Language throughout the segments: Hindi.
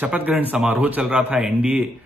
शपथ ग्रहण समारोह चल रहा था एनडीए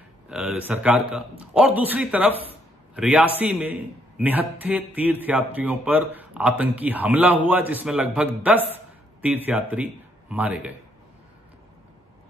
सरकार का। और दूसरी तरफ़, रियासी में निहत्थे तीर्थयात्रियों पर आतंकी हमला हुआ, जिसमें लगभग 10 तीर्थयात्री मारे गए।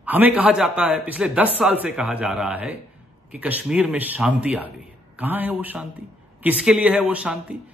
हमें कहा जाता है, पिछले 10 साल से कहा जा रहा है कि कश्मीर में शांति आ गई है। कहाँ है वो शांति? किसके लिए है वो शांति?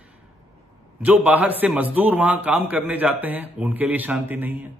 जो बाहर से मजदूर वहाँ काम करने जाते हैं, उनके लिए शांति नहीं है।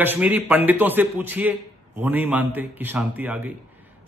कश्मीरी पंडितों से पूछिए वो नहीं मानते कि शांति आ गई।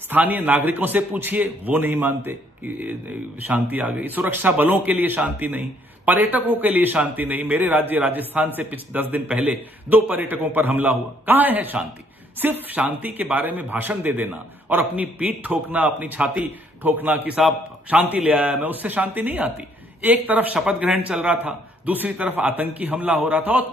स्थानीय नागरिकों से पूछिए, वो नहीं मानते कि शांति आ गई। सुरक्षा बलों के लिए शांति नहीं, पर्यटकों के लिए शांति नहीं। मेरे राज्य, राजस्थान से पिछले दस दिन पहले दो पर्यटकों पर हमला हुआ। कहाँ है शांति? सिर्फ़ शांति के बारे में भाषण दे देना और अपनी पीठ ठोकना, अपनी छाती ठोकना कि साहब, शांति ले आया मैं, उससे शांति नहीं आती। एक तरफ़ शपथ ग्रहण चल रहा था, दूसरी तरफ़ आतंकी हमला हो रहा था और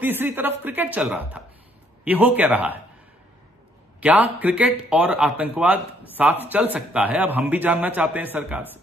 तीसरी तरफ़ क्रिकेट चल रहा था। ये हो क्या रहा है? क्या क्रिकेट और आतंकवाद साथ चल सकता है? अब हम भी जानना चाहते हैं सरकार से।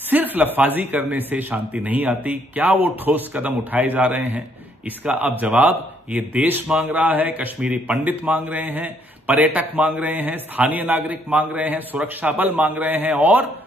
सिर्फ़ लफाजी करने से शांति नहीं आती। क्या वो ठोस कदम उठाए जा रहे हैं? इसका अब जवाब, ये देश मांग रहा है, कश्मीरी पंडित मांग रहे हैं, पर्यटक मांग रहे हैं, स्थानीय नागरिक मांग रहे हैं, सुरक्षा बल मांग रहे हैं और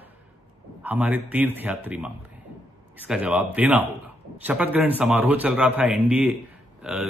हमारे तीर्थयात्री मांग रहे हैं। इसका जवाब देना होगा। शपथ ग्रहण समारोह चल रहा था एनडीए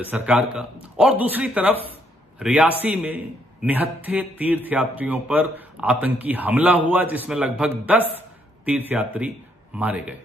सरकार का। और दूसरी तरफ़ रियासी में निहत्थे तीर्थयात्रियों पर आतंकी हमला हुआ, जिसमें लगभग 10 तीर्थयात्री मारे गए।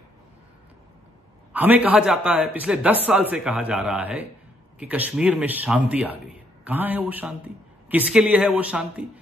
हमें कहा जाता है, पिछले 10 साल से कहा जा रहा है कि कश्मीर में शांति आ गई है। कहाँ है वो शांति? किसके लिए है वो शांति?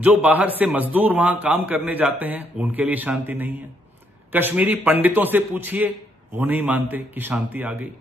जो बाहर से मजदूर वहाँ काम करने जाते हैं, उनके लिए शांति नहीं है। कश्मीरी पंडितों से पूछिए, वो नहीं मानते कि शांति आ गई।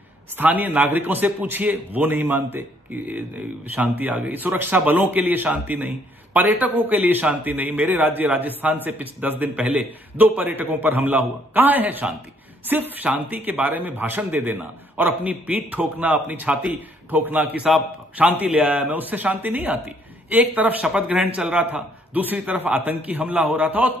स्थानीय नागरिकों से पूछिए, वो नहीं मानते कि शांति आ गई। सुरक्षा बलों के लिए शांति नहीं, पर्यटकों के लिए शांति नहीं। मेरे राज्य, राजस्थान से पिछले दस दिन पहले दो पर्यटकों पर हमला हुआ। कहाँ है शांति? सिर्फ़ शांति के बारे में भाषण दे देना और अपनी पीठ ठोकना, अपनी छाती ठोकना कि साहब, शांति ले आया मैं, उससे शांति नहीं आती। एक तरफ़ शपथ ग्रहण चल रहा था, दूसरी तरफ़ आतंकी हमला हो रहा था और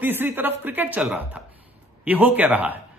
तीसरी तरफ़ क्रिकेट चल रहा था। ये हो क्या रहा है?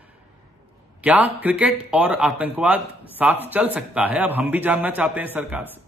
क्या क्रिकेट और आतंकवाद साथ चल सकता है? अब हम भी जानना चाहते हैं सरकार से।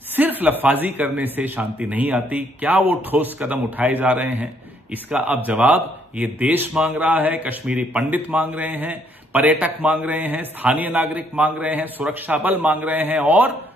सिर्फ़ लफाजी करने से शांति नहीं आती। क्या वो ठोस कदम उठाए जा रहे हैं? इसका अब जवाब, ये देश मांग रहा है, कश्मीरी पंडित मांग रहे हैं, पर्यटक मांग रहे हैं, स्थानीय नागरिक मांग रहे हैं, सुरक्षा बल मांग रहे हैं और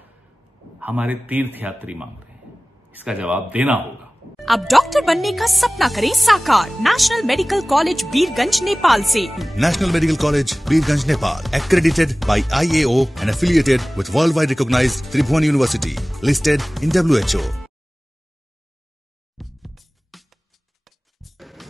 हमारे तीर्थयात्री मांग रहे हैं। इसका जवाब देना होगा। अब डॉक्टर बनने का सपना करें साकार national medical college Birgunj Nepal से National Medical College, Birganj, Nepal. Accredited by IAO and affiliated with worldwide recognized Tribhuvan University. Listed in WHO.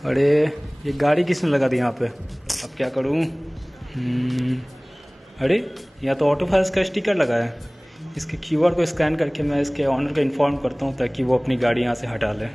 अरे ये गाड़ी किसने लगा दी यहाँ पे अब क्या करूँ हम्म, अरे यहाँ तो ऑटो फाइल्स का स्टिकर लगा है इसके क्यूआर को स्कैन करके मैं इसके ऑनर को इन्फॉर्म करता हूँ ताकि वो अपनी गाड़ी यहाँ से हटा ले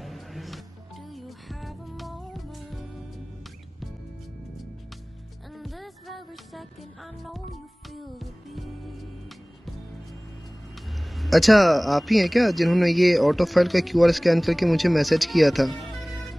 अच्छा आप ही हैं क्या जिन्होंने ये ऑटो फ़ाइल का क्यूआर स्कैन करके मुझे मैसेज किया था?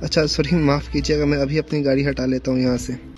अच्छा सॉरी माफ़ कीजिएगा, मैं अभी अपनी गाड़ी हटा लेता हूँ यहाँ से।